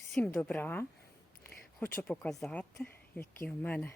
Всім добра! Хочу показати, які в мене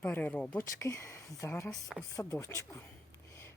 переробочки зараз у садочку.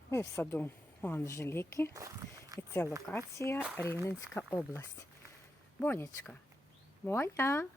Ви в саду у Анжеліки. І це локація Рівненська область. Бонячка. Боня.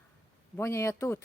Боня, я тут.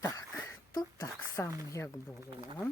Так, тут так само, як було.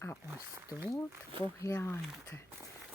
А ось тут погляньте.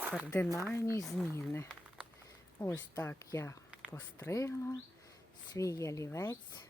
Кардинальні зміни. Ось так я постригла свій ялівець.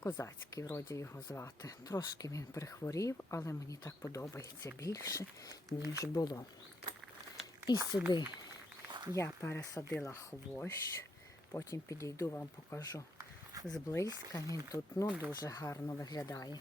Козацький, вроді його звати. Трошки він прихворів, але мені так подобається більше, ніж було. І сюди я пересадила хвощ. Потім підійду, вам покажу зблизька. Він тут ну, дуже гарно виглядає.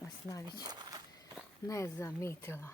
Ось навіть не замітила,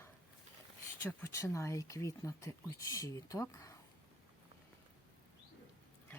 що починає квітнути очіток.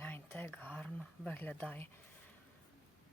Гляньте, як гарно виглядає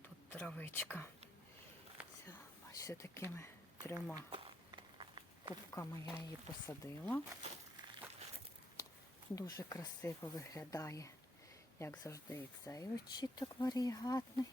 тут травичка. Бачите, такими трьома кубками я її посадила. Дуже красиво виглядає, як завжди, і цей очіток варігатний.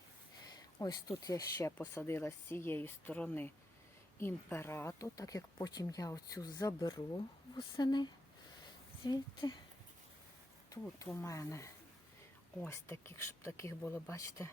Ось тут я ще посадила з цієї сторони імперату, так як потім я оцю заберу восени звідти. Тут у мене ось таких, щоб таких було, бачите,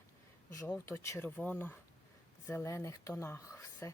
жовто-червоно-зелених тонах. Все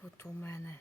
тут у мене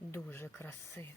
дуже красиво.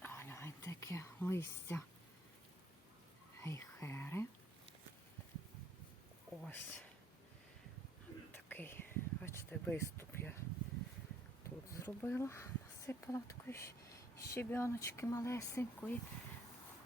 Гляньте, таке листя гейхери. Ось такий, бачите, виступ я тут зробила, насипала такої щебіночки малесенької.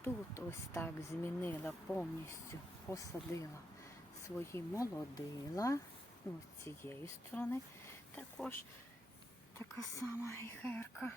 Тут ось так змінила повністю, посадила свої молодила. Ось з цієї сторони також така сама гейхерка.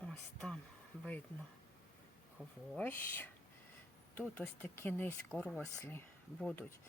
Ось там видно хвощ. Тут ось такі низькорослі будуть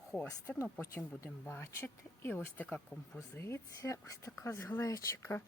хости, ну потім будемо бачити. І ось така композиція, ось така з глечика.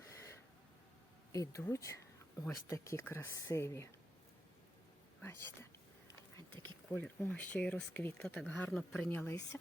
Ідуть ось такі красиві. Бачите? Такий колір. О, ще й розквітла, так гарно прийнялися.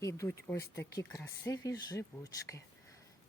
Ідуть ось такі красиві живучки.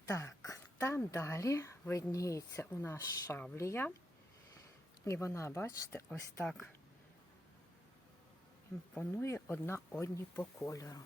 Так, там далі видніється у нас шавлія. І вона, бачите, ось так імпонує одна одній по кольору.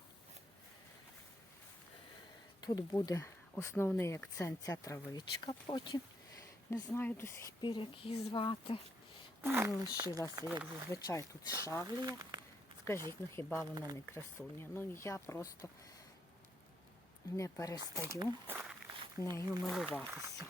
Тут буде основний акцент ця травичка потім. Не знаю до сих пір, як її звати. Ну, лишилася, як зазвичай, тут шавлія. Скажіть, ну хіба вона не красуня? Ну я просто не перестаю нею милуватися.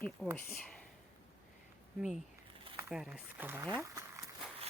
І ось мій перескелет.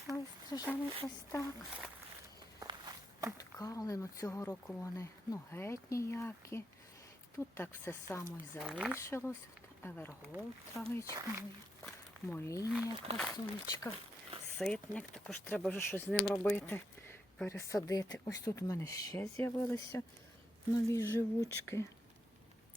Ось стрижений ось так. Тут калину цього року вони ну, геть ніякі. Тут так все само і залишилось. Евергол травичка моя, молінія красунечка, ситник, також треба вже щось з ним робити, пересадити. Ось тут у мене ще з'явилися нові живучки.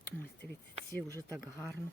Ось дивіться, ці вже так гарно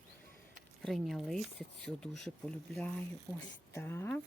прийнялися. Цю дуже полюбляю. Ось так.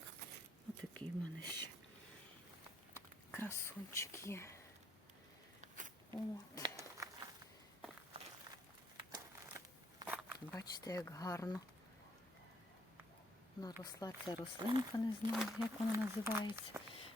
Ось такий в мене ще красунчик є. От. Бачите, як гарно наросла ця рослинка, не знаю, як вона називається.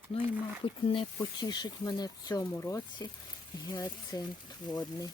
Ну і, мабуть, не потішить мене в цьому році гіацинт водний.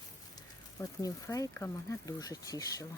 От нюфейка мене дуже тішила.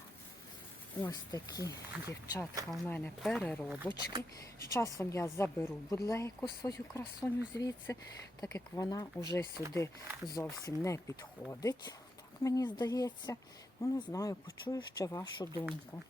Ось такі дівчатка у мене переробочки. З часом я заберу будлейку свою красуню звідси, так як вона вже сюди зовсім не підходить, так мені здається. Ну, не знаю, почую ще вашу думку.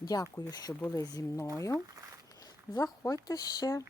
Дякую, що були зі мною. Заходьте ще.